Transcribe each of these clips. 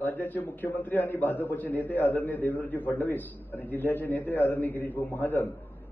राज्याचे मुख्यमंत्री आणि भाजपचे नेते आदरणीय देवेंद्रजी फडणवीस आणि जिल्ह्याचे नेते आदरणीय गिरीशभाऊ महाजन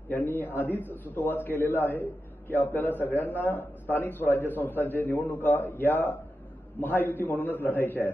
यांनी आधीच सुतोवाच केलेला आहे की आपल्याला सगळ्यांना स्थानिक स्वराज्य संस्थांच्या निवडणुका या महायुती म्हणूनच लढायच्या आहेत.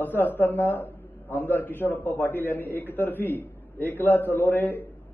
असं असताना आमदार किशोरप्पा पाटील यांनी एकतर्फी एकला चलो रे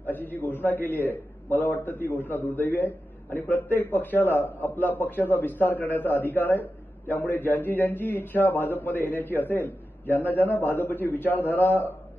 अशी जी घोषणा केली आहे मला वाटतं ती घोषणा दुर्दैवी आहे. आणि प्रत्येक पक्षाला आपला पक्षाचा विस्तार करण्याचा अधिकार आहे. त्यामुळे ज्यांची ज्यांची इच्छा भाजपमध्ये येण्याची असेल ज्यांना ज्यांना भाजपची विचारधारा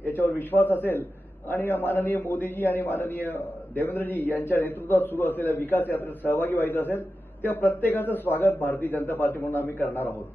याच्यावर विश्वास असेल आणि माननीय मोदीजी आणि माननीय देवेंद्रजी यांच्या नेतृत्वात सुरू असलेल्या विकास यात्रेत सहभागी व्हायचं असेल त्या प्रत्येकाचं स्वागत भारतीय जनता पार्टी म्हणून आम्ही करणार आहोत.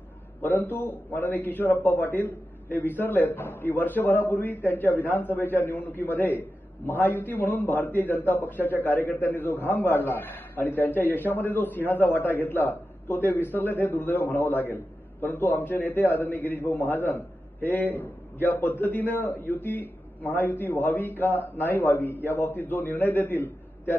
परंतु माननीय किशोरप्पा पाटील हे विसरलेत की वर्षभरापूर्वी त्यांच्या विधानसभेच्या निवडणुकीमध्ये महायुती म्हणून भारतीय जनता पक्षाच्या कार्यकर्त्यांनी जो घाम गाडला आणि त्यांच्या यशामध्ये जो सिंहाचा वाटा घेतला तो ते विसरलेत हे दुर्दैव म्हणावं लागेल. परंतु आमचे नेते आदरणीय गिरीशभाऊ महाजन हे ज्या पद्धतीनं युती महायुती व्हावी का नाही व्हावी या बाबतीत जो निर्णय देतील त्या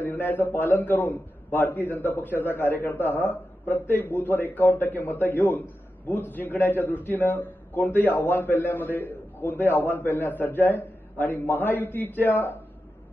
निर्णयाचं पालन करून भारतीय जनता पक्षाचा कार्यकर्ता हा प्रत्येक बूथवर एकावन्न टक्के मतं घेऊन बूथ जिंकण्याच्या दृष्टीनं कोणतेही आव्हान पेलण्यामध्ये कोणतेही आव्हान पेलण्यास सज्ज आहे. आणि महायुतीच्या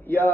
या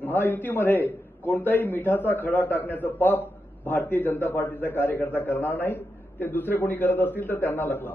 महायुतीमध्ये कोणताही मिठाचा खडा टाकण्याचं पाप भारतीय जनता पार्टीचा कार्यकर्ता करणार नाही. ते दुसरे कोणी करत असतील तर त्यांना लकला